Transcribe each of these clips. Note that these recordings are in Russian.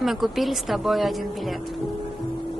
Мы купили с тобой один билет.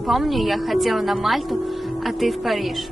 Помню, я хотела на Мальту, а ты в Париж.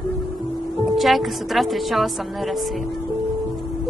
Чайка с утра встречала со мной рассвет.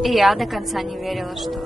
И я до конца не верила, что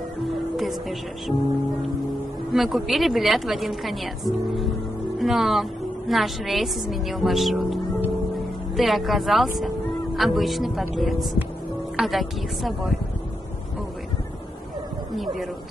ты сбежишь. Мы купили билет в один конец, но наш рейс изменил маршрут. Ты оказался обычный подлец, а таких с собой, увы, не берут.